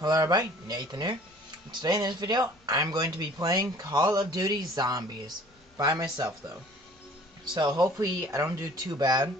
Hello everybody, Nathan here. Today in this video, I'm going to be playing Call of Duty Zombies. By myself though. So hopefully I don't do too bad.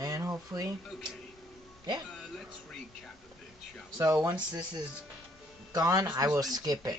And hopefully, Okay. Yeah. Uh, let's recap a bit, shall we? so once this is gone, This I will skip it.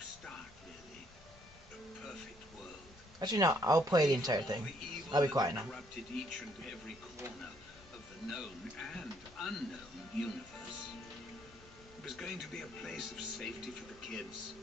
Start, really. A perfect world. Actually no, I'll play the entire thing. The I'll be quiet now. Each and every corner of the known and unknown universe. It was going to be a place of safety for the kids,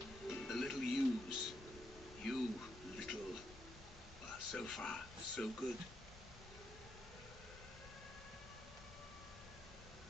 the little yous. You, little. Well, so far, so good.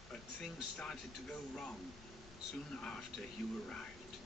But things started to go wrong soon after you arrived.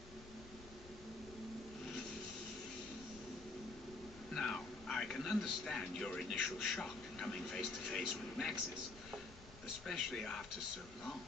Now, I can understand your initial shock coming face to face with Maxis, especially after so long.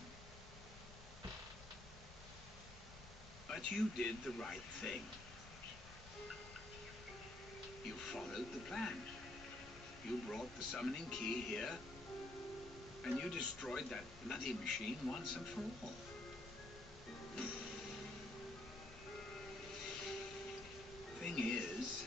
But you did the right thing. You followed the plan. You brought the summoning key here, and you destroyed that bloody machine once and for all. Thing is,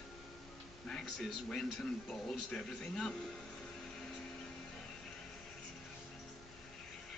Maxis went and ballsed everything up.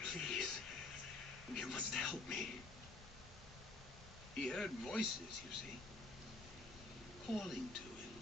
Please, you must help me. He heard voices, you see, calling to him.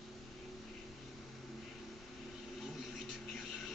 Only together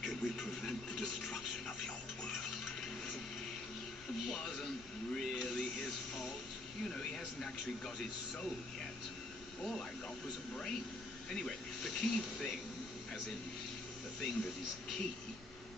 can we prevent the destruction of your world. It wasn't really his fault. You know, he hasn't actually got his soul yet. All I got was a brain. Anyway, the key thing, as in the thing that is key,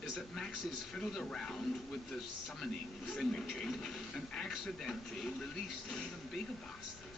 is that Max has fiddled around with the summoning thingamajig and accidentally released an even bigger bastard.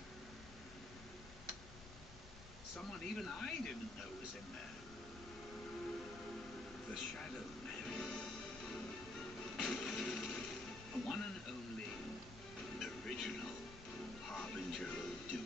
Someone even I didn't know was in there. The Shadow Man. The one and only original Harbinger of Doom.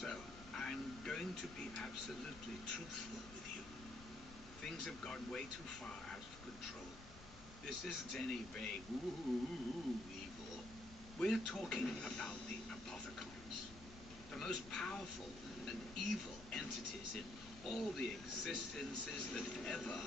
So, I'm going to be absolutely truthful with you. Things have gone way too far out of control. This isn't any vague evil. We're talking about the Apothicons, the most powerful and evil entities in all the existences that ever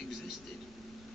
existed.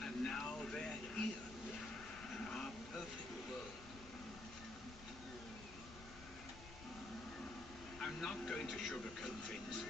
And now they're here, in our perfect world. I'm not going to sugarcoat things.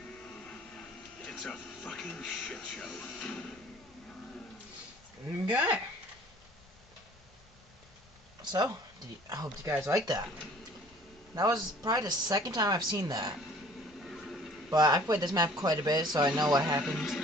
It's a fucking shit show. Okay. So, did you- I hope you guys like that. That was probably the second time I've seen that. But I've played this map quite a bit, so I know what happens.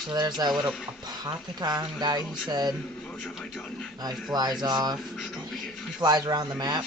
So there's that little apothicon guy, he said. I? He flies off. He flies around the map.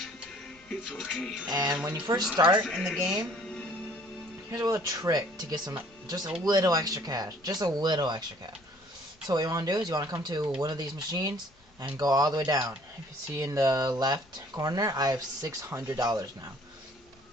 And when you first start in the game, here's a little trick to get some, just a little extra cash. Just a little extra cash. So what you want to do is you want to come to one of these machines and go all the way down. If you see in the left corner, I have $600 now.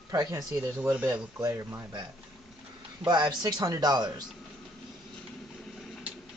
Probably can't see, there's a little bit of glare, my bad. But I have $600.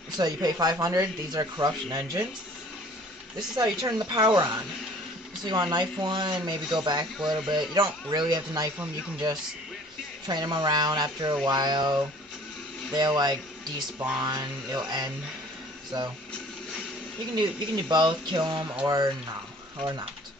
So you pay 500 these are corruption engines. This is how you turn the power on. So you want to knife one, maybe go back a little bit. You don't really have to knife them. You can just train them around after a while. They'll like despawn. It'll end. So you can do you can do both, kill them or no, or not.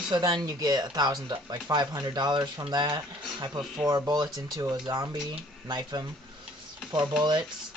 So then you get a thousand, like five hundred dollars from that. I put four bullets into a zombie, knife him. Four bullets,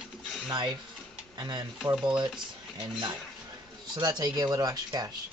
knife, and then four bullets and knife. So that's how you get a little extra cash.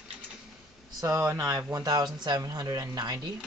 So now I have 1,790.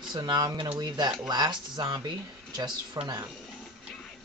So now I'm going to leave that last zombie just for now.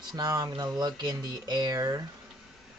So now I'm going to look in the air.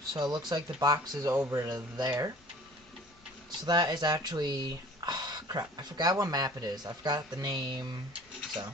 So it looks like the box is over there. So that is actually... ah, crap, I forgot what map it is. I forgot the name. So,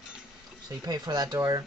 So you pay for that door.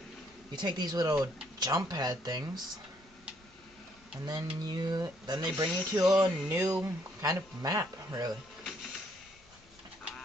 You take these little jump pad things, and then you then they bring you to a new kind of map, really.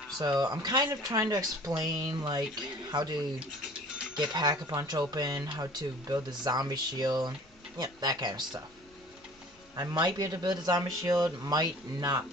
So I'm kind of trying to explain like how to get pack a punch open, how to build a zombie shield, yeah, that kind of stuff. I might be able to build a zombie shield, might not.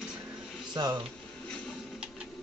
So,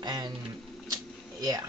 and yeah.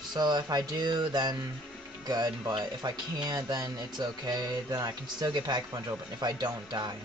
So if I do, then good, but if I can't, then it's okay. Then I can still get pack punch open if I don't die.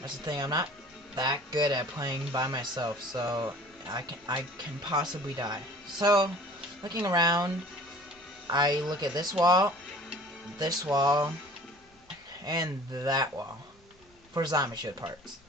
That's the thing, I'm not that good at playing by myself, so I can I can possibly die. So, looking around, I look at this wall, this wall, and that wall for zombie shield parts.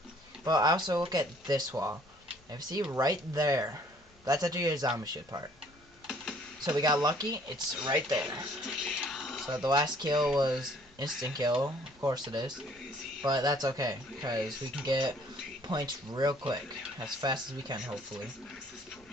But I also look at this wall. If you see right there, that's actually a zombie shield part. So we got lucky, it's right there. So the last kill was instant kill, of course it is. But that's okay, because we can get points real quick, as fast as we can, hopefully.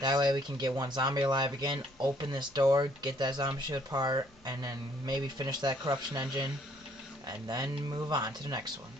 That way we can get one zombie alive again, open this door, get that zombie shield part, and then maybe finish that corruption engine, and then move on to the next one.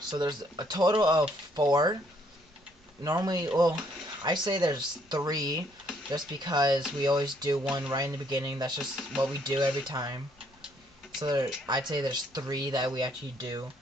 So there's a total of four. Normally, well, I say there's three, just because we always do one right in the beginning. That's just what we do every time. So there, I'd say there's three that we actually do,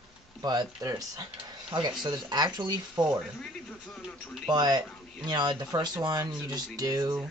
but there's okay. So there's actually four, but you know the first one you just do,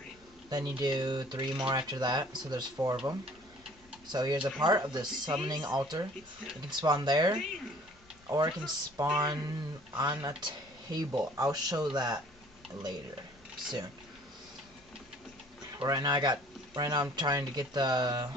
then you do three more after that. So there's four of them. So here's a part of the summoning altar. You can spawn there, or it can spawn on a table. I'll show that later, soon. But right now I got, right now I'm trying to get the,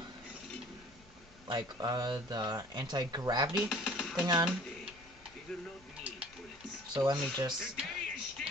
like, uh, the anti-gravity thing on. So let me just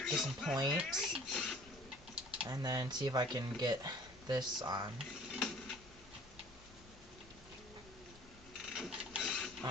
get some points, and then see if I can get this on.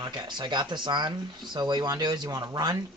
Okay, so I got this on. So what you want to do is you want to run,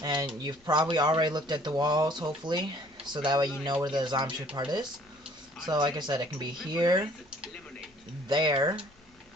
and you've probably already looked at the walls, hopefully, so that way you know where the zombie part is. So like I said, it can be here, there,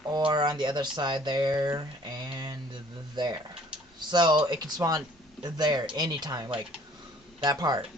or on the other side there, and there. So it can spawn there anytime, like that part.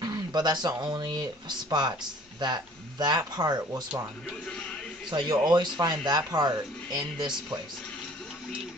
but that's the only spots that that part will spawn. So you'll always find that part in this place.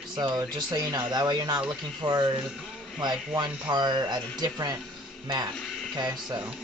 So just so you know, that way you're not looking for like one part at a different map. Okay, so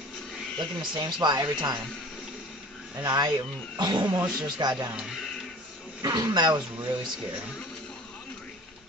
look in the same spot every time. And I almost just got down. that was really scary.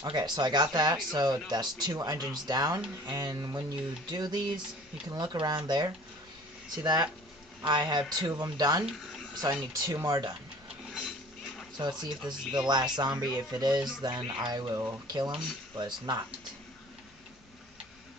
Okay, so I got that. So that's two engines down. And when you do these, you can look around there. See that? I have two of them done. So I need two more done. So let's see if this is the last zombie. If it is, then I will kill him. But it's not.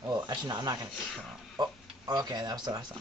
Well, actually, no, I'm not going to kill him. Okay, that was the last.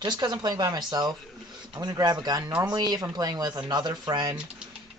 Just because I'm playing by myself, I'm going to grab a gun. Normally, if I'm playing with another friend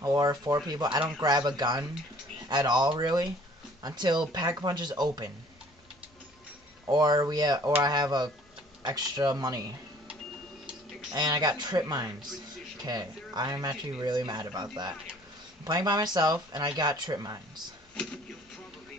or four people, I don't grab a gun at all, really, until Pack-a-Punch is open. Or we ha or I have a extra money. And I got trip mines. Okay, I'm actually really mad about that. I'm playing by myself, and I got trip mines.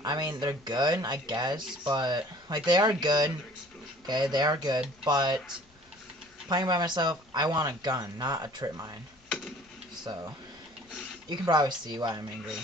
I mean, they're good, I guess, but, like, they are good. Okay, they are good, but playing by myself, I want a gun, not a trip mine. So, you can probably see why I'm angry.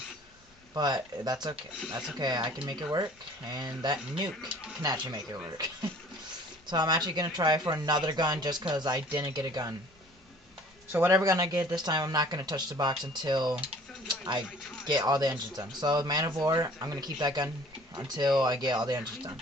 But that's okay. That's okay. I can make it work, and that nuke can actually make it work. so I'm actually gonna try for another gun just because I didn't get a gun. So whatever gun I get this time, I'm not gonna touch the box until I get all the engines done. So Man-O-War, I'm gonna keep that gun until I get all the engines done.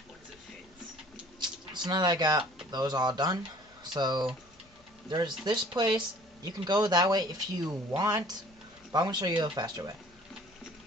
So now that I got those all done, so there's this place. You can go that way if you want, but I'm gonna show you a faster way.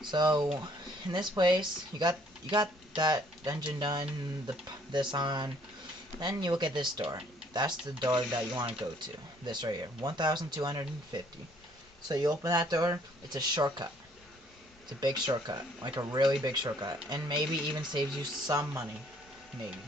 So in this place, you got you got that engine done, the this on. Then you look at this door. That's the door that you want to go to. This right here, 1,250. So you open that door. It's a shortcut. It's a big shortcut, like a really big shortcut, and maybe even saves you some money, maybe.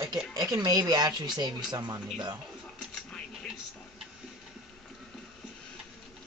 It can, it can maybe actually save you some money though.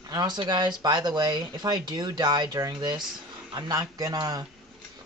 And also guys, by the way, if I do die during this, I'm not gonna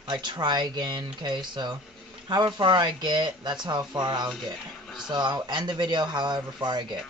like try again, okay, so however far I get, that's how far I'll get. So I'll end the video however far I get.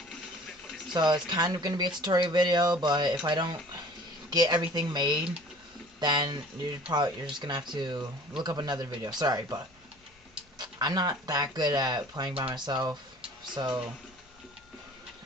So it's kind of gonna be a tutorial video, but if I don't get everything made, then you're probably you're just gonna have to look up another video. Sorry, but I'm not that good at playing by myself, so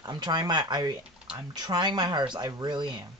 I'm trying my I I'm trying my hardest. I really am.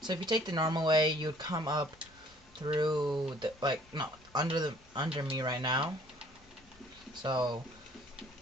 So if you take the normal way, you'd come up through the like no under the under me right now. So,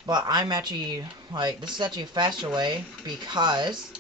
but I'm actually like this is actually a faster way because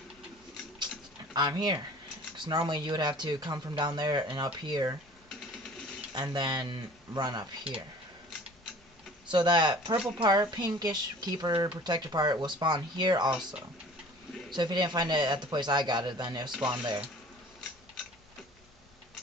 I'm here. Because normally you would have to come from down there and up here, and then run up here. So that purple part, pinkish keeper protector part will spawn here also. So if you didn't find it at the place I got it, then it'll spawn there.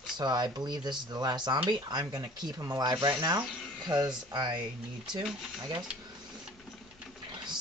So I believe this is the last zombie. I'm gonna keep him alive right now, because I need to, I guess.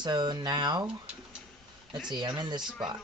So now, let's see, I'm in this spot.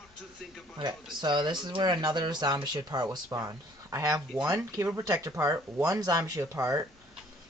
Okay, so this is where another zombie shield part will spawn. I have one keeper protector part, one zombie shield part.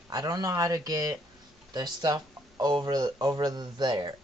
I don't know how to get the stuff over over there.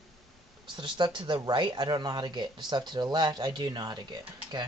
So the stuff to the right, I don't know how to get. The stuff to the left, I do know how to get. Okay.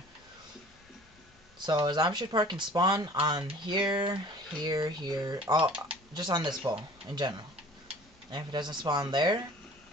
So zombie shield part can spawn on here, here, here, all just on this ball in general. And if it doesn't spawn there,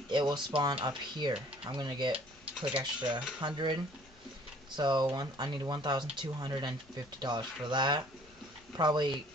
it will spawn up here. I'm gonna get quick extra hundred. So one, I need one thousand two hundred and fifty dollars for that. Probably,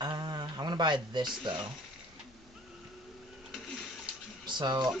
uh, I'm gonna buy this though. So,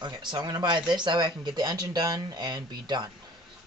okay, so I'm gonna buy this, that way I can get the engine done and be done.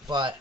But,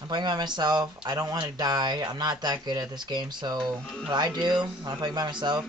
I'm playing by myself, I don't want to die, I'm not that good at this game, so what I do when I'm playing by myself,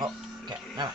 oh, okay, no.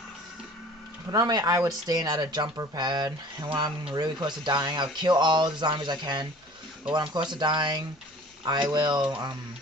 But normally I would stand at a jumper pad, and when I'm really close to dying, I'll kill all the zombies I can. But when I'm close to dying, I will, um,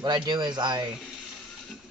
what I do is I,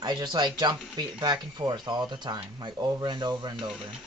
I just like jump back and forth all the time, like over and over and over.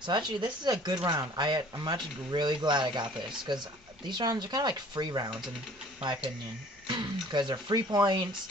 So actually, this is a good round. I, I'm actually really glad I got this, because these rounds are kind of like free rounds, in my opinion. Because they're free points,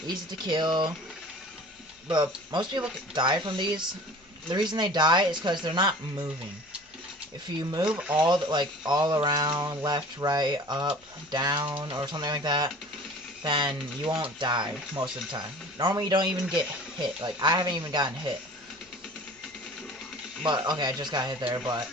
easy to kill, but most people die from these. The reason they die is because they're not moving. If you move all, the, like, all around, left, right, up, down, or something like that, then you won't die most of the time. Normally, you don't even get hit. Like, I haven't even gotten hit. But okay, I just got hit there, but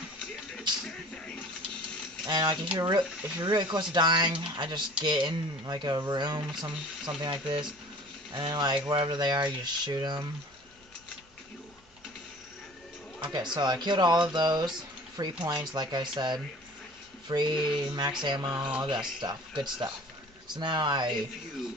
and like if you're re if you're really close to dying, I just get in like a room, some something like this, and then like wherever they are, you shoot them. Okay, so I killed all of those. Free points, like I said. Free max ammo, all that stuff. Good stuff. So now I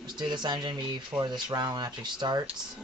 let's do this engine before this round actually starts.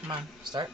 Come on, start.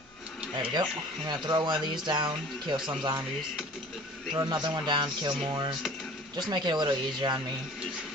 There we go. I'm gonna throw one of these down, kill some zombies. Throw another one down, to kill more. Just make it a little easier on me.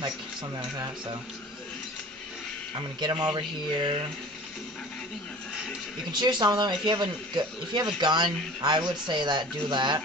Like, something like that, so. I'm gonna get them over here. You can shoot some of them. If you have a, if you have a gun, I would say that do that.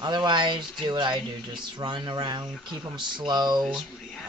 Otherwise, do what I do. Just run around, keep them slow,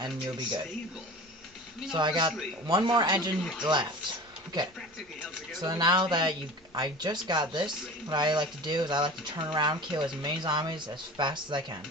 and you'll be good. So I got one more engine left. Okay. So now that you, I just got this, what I like to do is I like to turn around, kill as many zombies as fast as I can.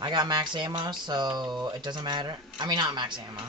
I got max ammo, so it doesn't matter. I mean, not max ammo.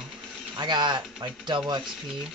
I got, like, double XP.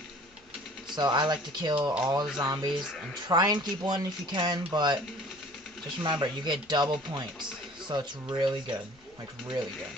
So I like to kill all the zombies and try and keep one if you can, but just remember, you get double points. So it's really good. Like, really good.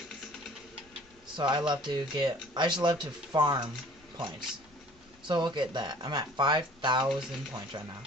So I love to get, I just love to farm points. So look at that. I'm at 5,000 points right now.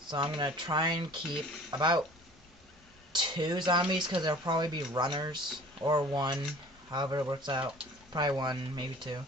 So I'm going to try and keep about two zombies because there'll probably be runners or one, however it works out. Probably one, maybe two.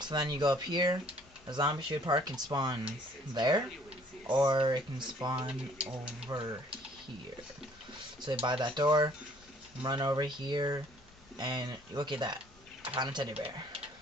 So then you go up here. A zombie shield park can spawn there or it can spawn over here. So by that door, run over here, and look at that. I found a teddy bear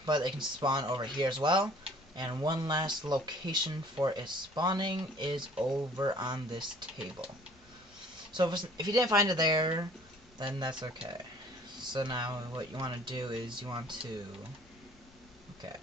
but it can spawn over here as well. And one last location for it spawning is over on this table. So if, it's- if you didn't find it there, then that's okay. So now what you want to do is you want to... Okay.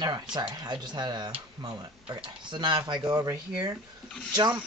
Never mind, sorry. I just had a moment. Okay, so now if I go over here, jump.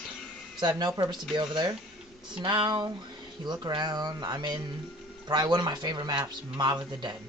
So I have no purpose to be over there. So now you look around. I'm in probably one of my favorite maps, Mob of the Dead.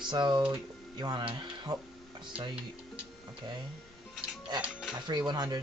So you wanna oh, so you okay? Yeah, my free 100.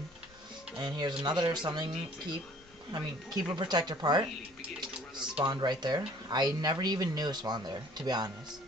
And here's another something keep. I mean, keeper protector part spawned right there. I never even knew it spawned there, to be honest.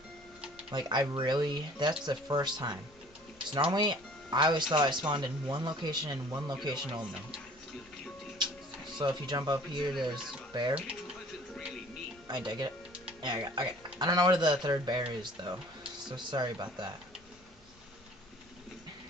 Like I really, that's the first time. Because normally, I always thought it spawned in one location and one location only. So if you jump up here, there's bear. I get it. Yeah. Okay. I don't know where the third bear is though. So sorry about that.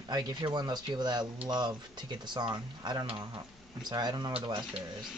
Like if you're one of those people that love to get the song, I don't know. How, I'm sorry, I don't know where the last bear is.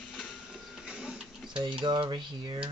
So you go over here,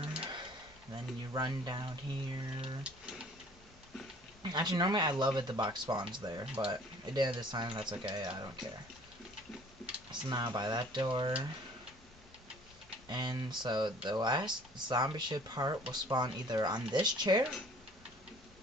then you run down here. Actually, normally I love it the box spawns there, but it did this time. That's okay. I don't care. So now by that door. And so the last zombie ship part will spawn either on this chair,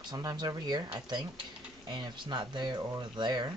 sometimes over here, I think. And if it's not there or there,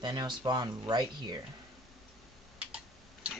then it'll spawn right here.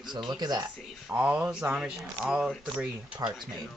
So look at that. All zombie, all three parts made.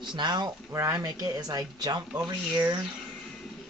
So now where I make it is I jump over here.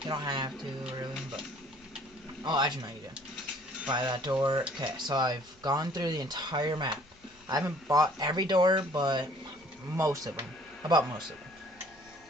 You don't have to really, but oh, actually know you do. By that door. Okay, so I've gone through the entire map. I haven't bought every door, but most of them. About most of them.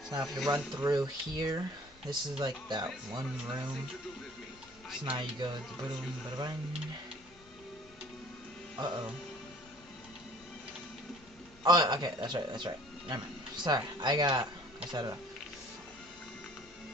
So now if you run through here, this is like that one room. So now you go boom, bada bang. Uh oh. Okay, that's right, that's right. Never mind. Sorry, I got. I said it.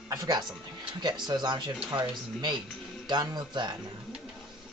I forgot something. Okay, so zombie tar is made. Done with that now.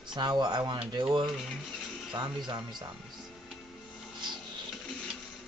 So now what I want to do is zombies, zombies, zombies.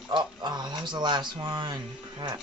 Oh, oh, that was the last one. Crap.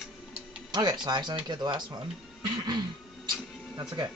Okay, so I accidentally killed the last one. That's okay.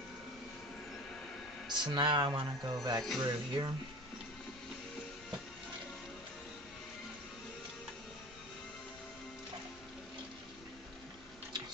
So now I want to go back through here.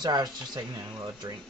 Sorry, I was just taking a little drink.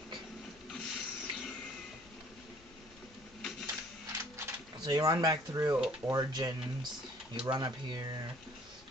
So you run back through Origins, you run up here,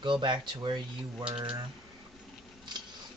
go back to where you were,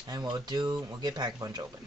and we'll do, we'll get Pack-a-Punch open.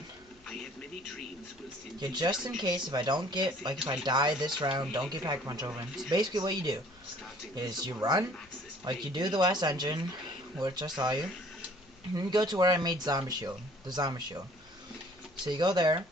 Okay, just in case if I don't get, like if I die this round, don't get Pack-a-Punch open. So basically what you do is you run, like you do the last engine, which I saw you, you go to where I made Zombie Shield, the Zombie Shield. So you go there,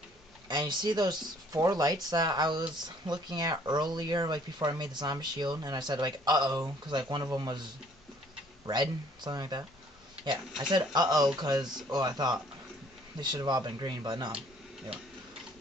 and you see those four lights that I was looking at earlier, like before I made the zombie shield, and I said like, uh-oh, because like one of them was red, something like that. Yeah, I said uh-oh, because, oh, I thought they should have all been green, but no. Yeah.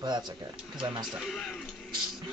But that's okay, because I messed up.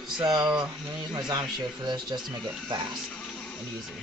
So, I'm going to use my zombie shield for this just to make it fast and easy.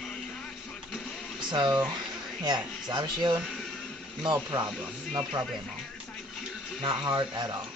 So, yeah, zombie shield, no problem. No problemo. Not hard at all.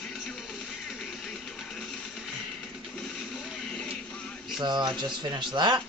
So I just finished that.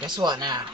Guess what now?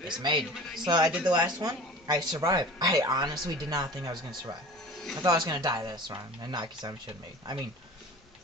It's made. So I did the last one. I survived. I honestly did not think I was gonna survive. I thought I was gonna die this round, and not because I'm should made. I mean,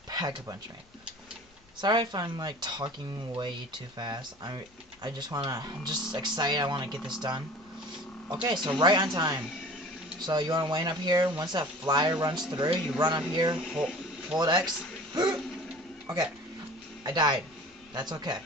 pack a bunch of made. Sorry if I'm like talking way too fast. I I just wanna. I'm just excited. I wanna get this done. Okay, so right on time. So you wanna wait up here. Once that flyer runs through, you run up here. Hold, hold X. okay, I died. That's okay.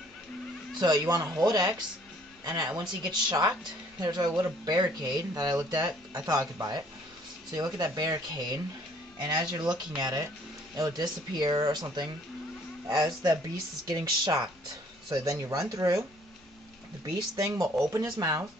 So you want to hold X, and once he gets shocked, there's a little barricade that I looked at. I thought I could buy it. So you look at that barricade, and as you're looking at it, it'll disappear or something as the beast is getting shocked. So then you run through. The beast thing will open his mouth.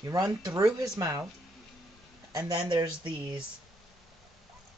You run through his mouth, and then there's these.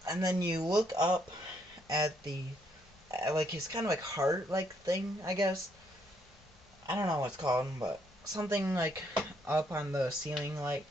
And then you look up at the uh, like his kind of like heart like thing, I guess. I don't know what it's called, but something like up on the ceiling light,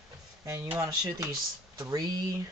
and you want to shoot these three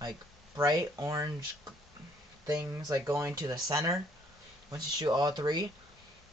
like bright orange things like going to the center. Once you shoot all three,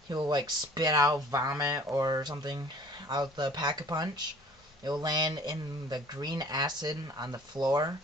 he'll like spit out vomit or something out the pack a punch. It will land in the green acid on the floor,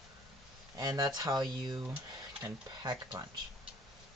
and that's how you can pack punch.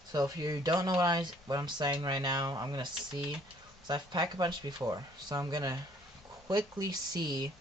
So if you don't know what I what I'm saying right now, I'm gonna see. So I've pack a punch before, so I'm gonna quickly see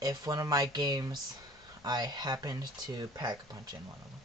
if one of my games I happened to pack a punch in one of them.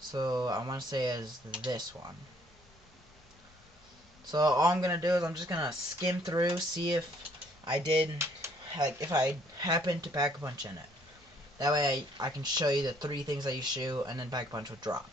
So I want to say is this one. So all I'm gonna do is I'm just gonna skim through, see if I did, like if I happen to pack a punch in it. That way I, I can show you the three things that you shoot, and then pack a punch would drop.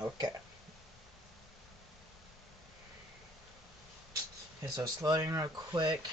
Okay. Okay, so it's loading real quick.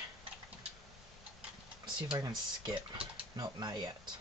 Let's see if I can skip. Nope, not yet.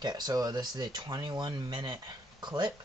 Okay, so this is a 21 minute clip.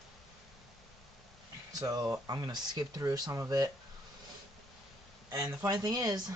So I'm gonna skip through some of it. And the funny thing is,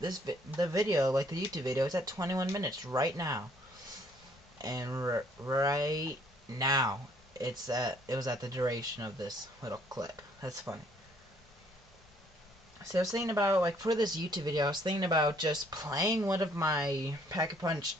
this vi the video, like the YouTube video, is at 21 minutes right now. And right now, it's at it was at the duration of this little clip. That's funny. So I was thinking about like for this YouTube video, I was thinking about just playing one of my pack a punch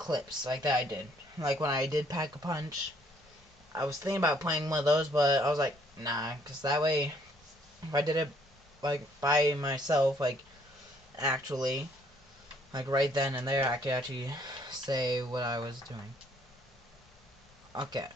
clips like that I did. Like when I did pack a punch, I was thinking about playing one of those, but I was like, nah, because that way, if I did it like by myself, like actually, like right then and there, I could actually say what I was doing. Okay.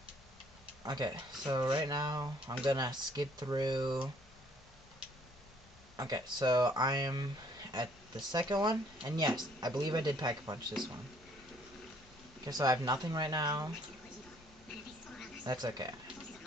Okay, so right now I'm gonna skip through. Okay, so I am at the second one, and yes, I believe I did pack a punch this one. Okay, so I have nothing right now. That's okay.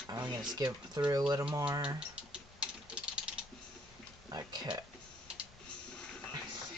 I'm gonna skip through a little more. Okay.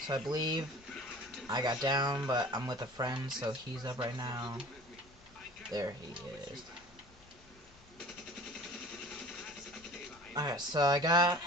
So I believe I got down, but I'm with a friend, so he's up right now. There he is. Alright, so I got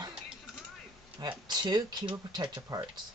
I got two keyboard protector parts.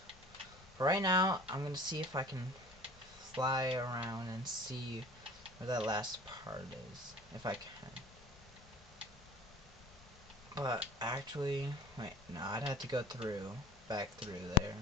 For right now, I'm gonna see if I can fly around and see where that last part is. If I can. But actually wait, no, I'd have to go through back through there.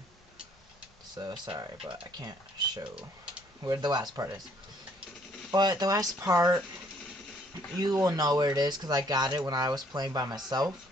So sorry, but I can't show where the last part is. But the last part you will know where it is because I got it when I was playing by myself.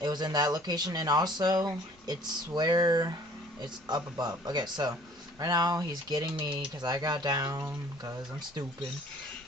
It was in that location, and also it's where it's up above. Okay, so right now he's getting me because I got down because I'm stupid.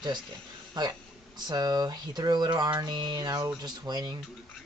Just kidding. Okay, so he threw a little Arnie, and I was just waiting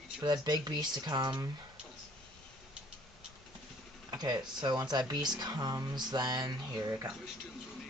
for that big beast to come. Okay, so once that beast comes, then here it comes.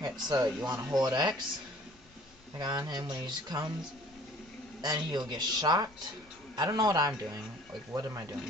Okay, so you want to hold X like on him when he comes. Then he'll get shocked. I don't know what I'm doing. Like, what am I doing?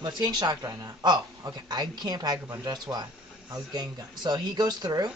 What's getting shocked right now? Oh, okay. I can't pack a punch. That's why. I was getting gun. So he goes through.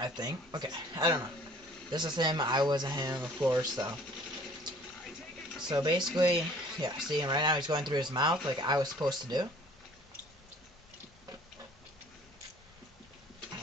I think. Okay. I don't know. This is him. I wasn't him, of course. So. So basically, yeah. See right now. He's going through his mouth like I was supposed to do.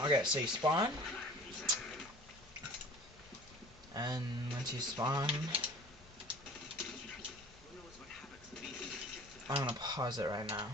Okay, so you spawn. And once you spawn, I'm gonna pause it right now.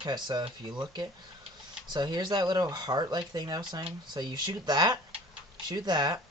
Okay, so if you look at, so here's that little heart-like thing that I was saying. So you shoot that, shoot that,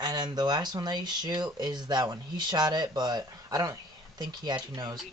and then the last one that you shoot is that one. He shot it, but I don't think he actually knows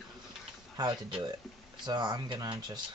how to do it. So I'm gonna just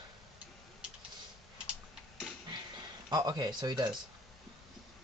Oh, okay, so he does.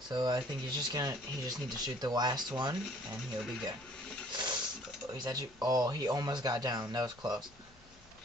So I think he's just gonna, he just need to shoot the last one, and he'll be good. He's actually, oh, he almost got down. That was close.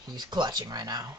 He's clutching right now.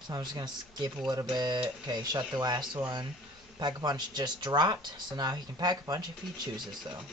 So I'm just gonna skip a little bit. Okay, shut the last one. Pack a punch just dropped, so now he can pack a punch if he chooses, though.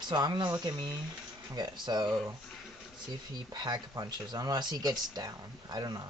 So I'm gonna look at me. Okay, so see if he pack punches, unless he gets down. I don't know.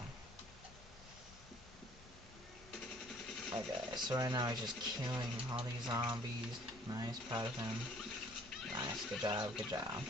Okay, so right now he's just killing all these zombies. Nice, proud of him. Nice, good job, good job.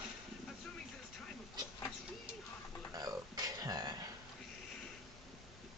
Okay.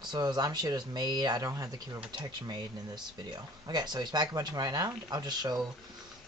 So shield is made. I don't have the keeper protection made in this video. Okay, so he's pack punching right now. I'll just show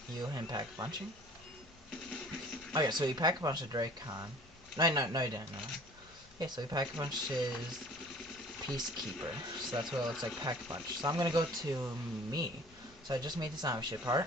you him pack punching. Okay, oh, so he pack a Drakon. No, no, no, he didn't. No. Okay, so he pack a punched his Peacekeeper. So that's what it looks like pack punch. So I'm gonna go to me. So I just made the zombie shit part.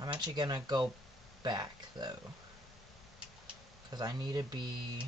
I'm actually gonna go back though. Because I need to be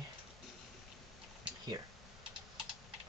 here.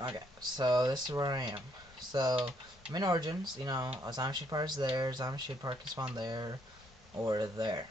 Okay, so this is where I am. So I'm in Origins, you know, zombie part is there, zombie part can spawn there, or there.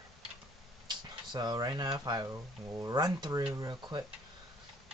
So right now if I will run through real quick,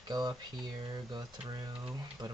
go up here, go through, but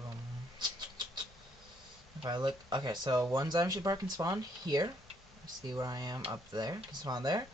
if I look, okay, so one zombie part can spawn here. See where I am up there, can spawn there.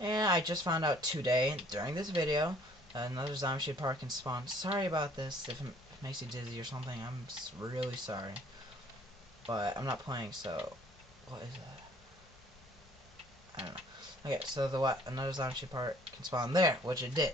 And I just found out today, during this video, another zombie ship part can spawn. Sorry about this, if it makes you dizzy or something, I'm really sorry. But I'm not playing, so, what is that? I don't know. Okay, so the what, another zombie ship part can spawn there, which it did.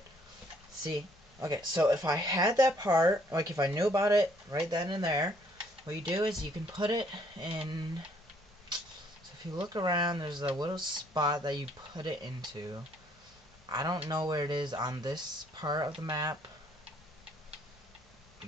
See, Okay, so if I had that part, like if I knew about it right then and there, what you do is you can put it in, you look around, there's a little spot that you put it into. I don't know where it is on this part of the map,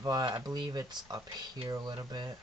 but I believe it's up here a little bit.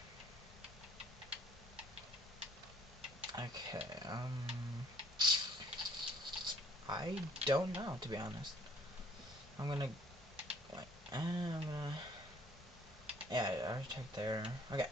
Okay, um, I don't know, to be honest. I'm gonna I'm gonna... Yeah, I checked there. Okay.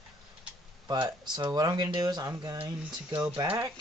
But, so what I'm gonna do is I'm going to go back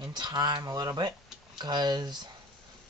in time a little bit. Because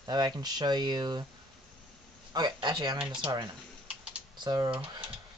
that way I can show you... Okay, actually I'm in this spot right now. So,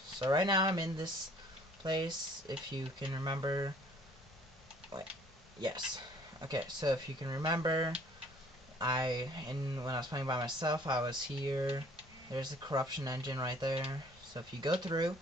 so right now I'm in this place, if you can remember... Wait, yes. Okay, so if you can remember, I, in when I was playing by myself, I was here there's the corruption engine right there. So if you go through,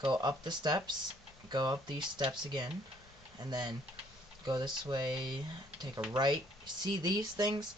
go up the steps, go up these steps again, and then go this way, take a right. See these things?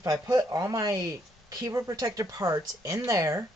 If I put all my keeper protector parts in there,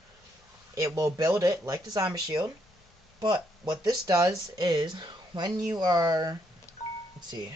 it will build it like the zombie shield. But what this does is when you are let's see.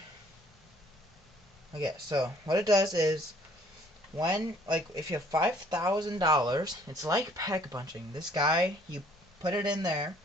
Okay, so what it does is when like if you have five thousand dollars, it's like pack punching. This guy, you put it in there,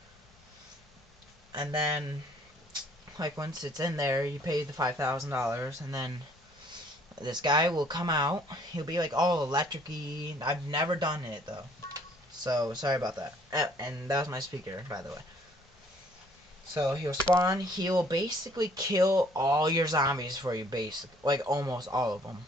and then like once it's in there, you pay the five thousand dollars, and then this guy will come out. He'll be like all electricy. I've never done it though, so sorry about that. Uh, and that was my speaker, by the way. So he'll spawn. He will basically kill all your zombies for you, basic like almost all of them.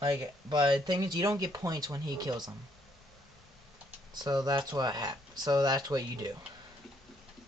Like, but the thing is, you don't get points when he kills them. So that's what happened. So that's what you do.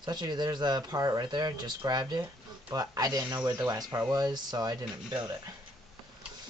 So actually, there's a part right there. Just grabbed it, but I didn't know where the last part was, so I didn't build it.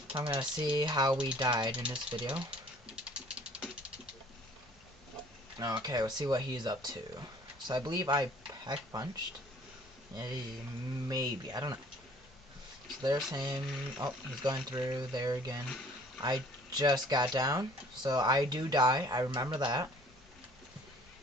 So I'm gonna see how we died in this video. Okay, let's see what he's up to. So I believe I pack punched. Maybe. I don't know. So there's him. Oh, he's going through there again. I just got down. So I do die. I remember that.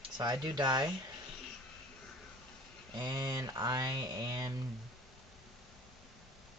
So I do die. And I am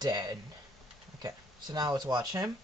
dead. Okay. So now let's watch him.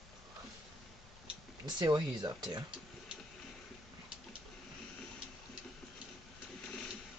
Let's see what he's up to.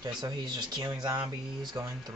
Okay, so he's just killing zombies, going through.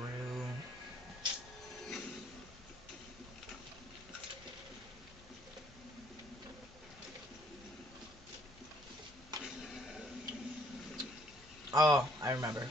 Oh, I remember.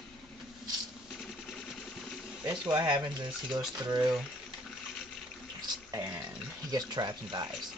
Basically what happens is he goes through and he gets trapped and dies.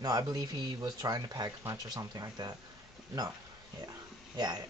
No, I believe he was trying to pack a punch or something like that. No. Yeah. Yeah, yeah.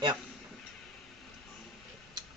Yep.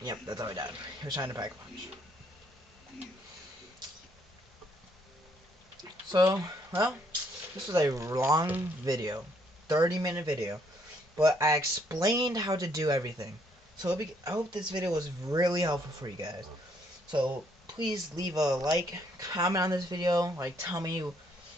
Yep, that's how he died. He was trying to pack a punch. So, well, this was a long video, 30 minute video, but I explained how to do everything. So I hope this video was really helpful for you guys. So please leave a like, comment on this video, like tell me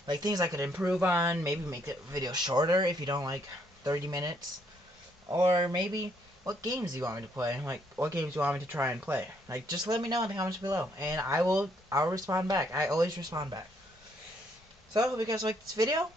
like things I could improve on, maybe make the video shorter if you don't like 30 minutes, or maybe what games do you want me to play, like what games do you want me to try and play. Like just let me know in the comments below, and I will I'll respond back. I always respond back. So I hope you guys like this video.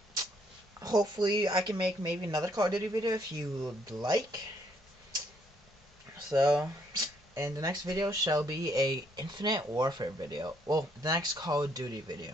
Hopefully I can make maybe another Call of Duty video if you would like. So and the next video shall be a Infinite Warfare video. Well, the next Call of Duty video.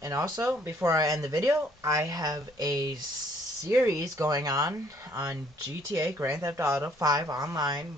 And also, before I end the video, I have a series going on on GTA Grand Theft Auto 5 online.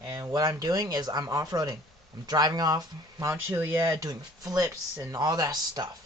And what I'm doing is I'm off-roading. I'm driving off Mount Chiliad, doing flips and all that stuff.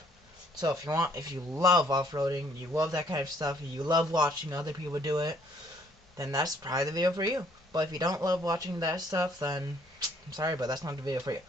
So if you want, if you love off-roading, you love that kind of stuff, you love watching other people do it, then that's probably the video for you. But if you don't love watching that stuff, then I'm sorry, but that's not the video for you.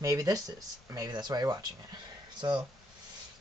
Maybe this is. Maybe that's why you're watching it. So,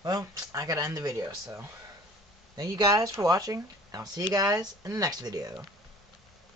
well, I gotta end the video, so. Thank you guys for watching, and I'll see you guys in the next video.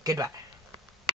Goodbye.